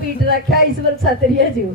पीट रखा इस वर्ष सतरिया जू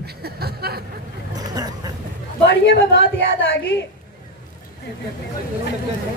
बढ़िया में बात याद आ गई।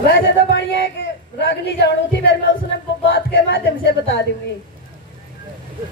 वैसे तो बढ़िया एक रागनी जानू थी फिर मैं उसने बात के माध्यम से बता दूँगी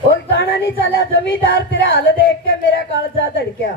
और गाना नहीं चला जमींदार तेरा हाल देख के मेरा कालजा धड़किया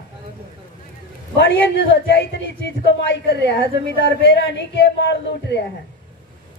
बढ़िया ने सोचा इतनी चीज़ कमाई कर रहा है, जमींदार बेरा नहीं के माल लूट रहा है।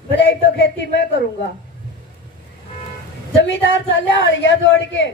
मेरे तो खेती मैं करूँगा। जमींदार चलिया हड़िया जोड़ के।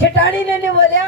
छिटानी ने ने बोलिया,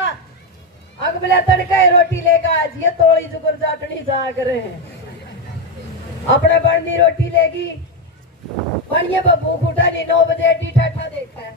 अग बोला तड़का है रोटी लेकर आज ये तोड़ी जुगर चाटनी जा करे अपने बननी रोटी लेगी। बढ़िया बब्बू फूटा नहीं नौ बजे एडी ठाठा देखा है।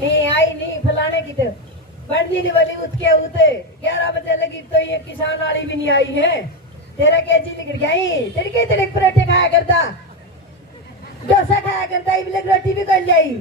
नहीं आई नहीं, फलाने की तो बननी नहीं बोली उसके उते ग्यारह बजे लगी तो ये किसान वाली भी नहीं आई है। तेरा के जी निकल गया तेरे के तेरे पराठे खाया करता। डोसा खाया करता ही रोटी भी कर जाई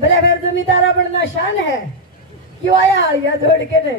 बोले फिर जमींदारा बनना शान है क्यों आया हालिया जोड़ के ने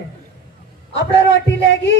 अपने रोटी लेगी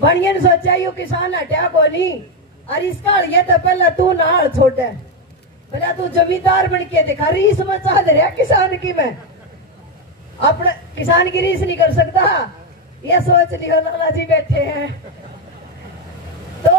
बढ़िया ने सोचा यू किसान हटिया को नहीं और इसका हलिया तो पहले तू नाल छोटे बोला तू जमींदार बन के दिखा रीस में चाह रहा किसान की मैं अपने किसान की रीस नहीं कर सकता ये सोच लियो लाला जी बैठे हैं तो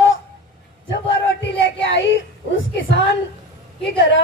जब वो रोटी लेके आई उस किसान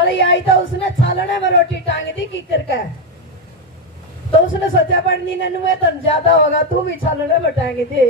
की घरवाली आई तो उसने छालने में रोटी टांग दी किकर का तो उसने सोचा पढ़नी ननुए तो ज़्यादा होगा, तू भी छालने में टांग दे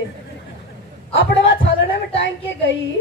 अपने वहाँ छालने में टांग के गई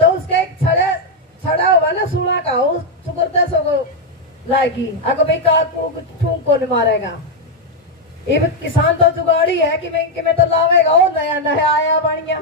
तो उसका एक छड़ा छड़ा हुआ ना सुना का उस सुकुरते सो लाएगी। अगर भाई, का ठूक कौन मारेगा? ये किसान तो जुगाड़ी है कि बैंक में तो लावेगा, वो नया नया आया बढ़िया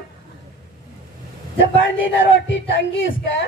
जब बढ़नी ने रोटी टंगी उसका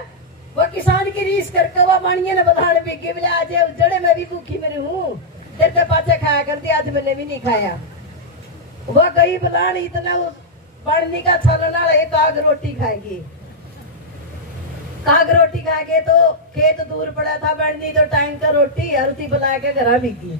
वो किसान की रीस करके वो बढ़िया ने बधान भी के बोले आज जड़े में भी भूखी मेरी हूँ, तेरे ते पाचे खाया करती, आज मैंने भी नहीं खाया। वो गई बलान, इतना उस बढ़नी का छलना एक आग रोटी खाएगी। काग रोटी खा के तो खेत दूर पड़ा था बढ़नी तो टाइम का रोटी, हल्दी बुला के घर बिकी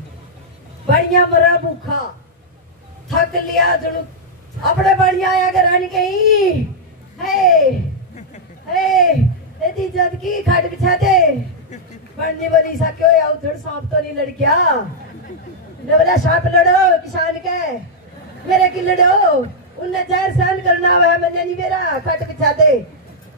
बढ़िया मरा भूखा, थक लिया जुड़ू अपने बढ़िया आया घर गई हे हे यदि जद की खाट बिछा दे बढ़नी बोली सा क्यों या उधर सांप तो नहीं लड़ गया बोला सांप लड़ो, किसान के। मेरे की लड़ो। उन्हें जहर सहन करना हुआ मैंने नहीं, मेरा खाट बिछा दे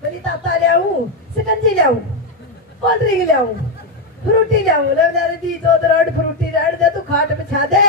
बोली, ताता ले आऊँ, सिकंजी ले आऊँ कोल्ड ड्रिंक ले आऊँ, फ्रूटी ले आऊँ। ले दी दो दरोड़ फ्रूटी रेड दे, तू खाट बिछा दे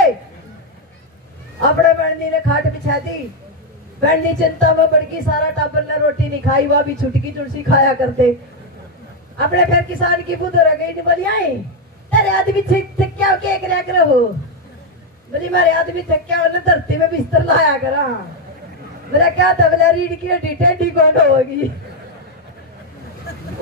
अपने बहनी ने खाट बिछा दी बहनी चिंता में गई, सारा टाबर ने रोटी नहीं खाई वह भी छुटकी चुड़सी खाया करते। अपने फिर किसान की बुध रह गई बोली आई तेरे आदमी थक्या के एक रह रहो बोली, मारे आदमी थक्या हो धरती में बिस्तर लाया करा। मेरा क्या था बोला रीढ़ की हड्डी, टेढ़ी कौन होगी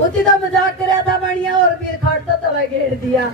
उसी तो मज़ाक कराया था बढ़िया और फिर खाटता तवा घेर दिया।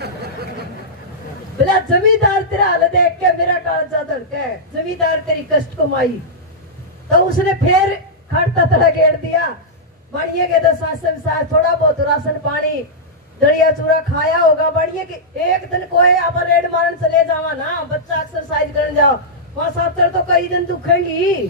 बोला, जमींदार तेरा हाल देख के मेरा कालजा धड़का है। जमींदार तेरी कष्ट कमाई तो उसने फिर खाटता तड़ा घेर दिया। बढ़िया के तो साथ थोड़ा बहुत राशन पानी, दलिया चूरा खाया होगा बढ़िया के एक दिन कोई आप रेड मारन चले जावा ना, बच्चा एक्सरसाइज करने जाओ। वहाँ सातर तो कई दिन दुखेंगी।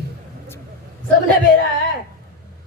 सबने बेरा है।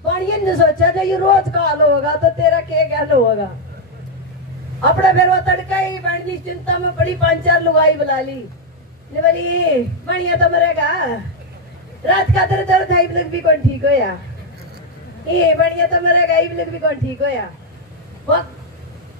बढ़िया ने सोचा था ये रोज का हाल होगा तो तेरा क्या क्या होगा? अपने फिर वो तड़का ही बढ़नी चिंता में बड़ी पाँच, चार लुगाई बुला ली। ने बोली, बढ़िया तो मरेगा। रात का दर्द दर्द है ठीक होया? ये बढ़िया तो मरेगा इबलक भी कौन ठीक होया? वो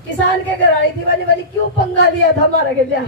किसान के घर आई थी, वाली वाली क्यों पंगा लिया था हमारा के लिया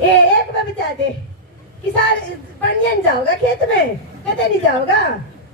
ए एक में बचा दे। किसान बढ़िया जाओगा खेत में? कहते नहीं जाओगा?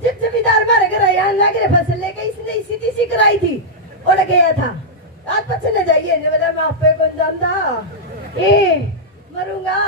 जब जमींदार मारे घर आया लग फ़सल लेके, इसने सीधी सी कराई थी। और गया था। आज पछने जाइए ने बोला मैं आपे कौन जानता ए, मरूँगा।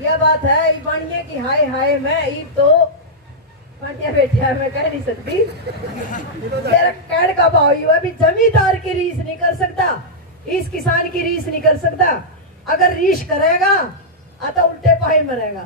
यह बात है, ये बढ़िया की हाय हाय मैं, ये तो नहीं सकती अभी जमींदार की रीस नहीं कर सकता इस किसान की रीस नहीं कर सकता अगर रीस करेगा आ तो उल्टे पाए मरेगा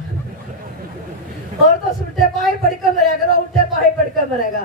और तो उल्टे पाए पड़कर मरेगा उल्टे पाए पड़कर मरेगा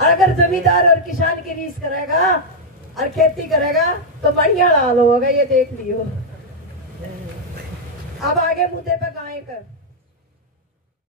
और अगर जमींदार और किसान की रीस करेगा और खेती करेगा तो बढ़िया हाल होगा, ये देख लियो. अब आगे मुद्दे पे गाय कर.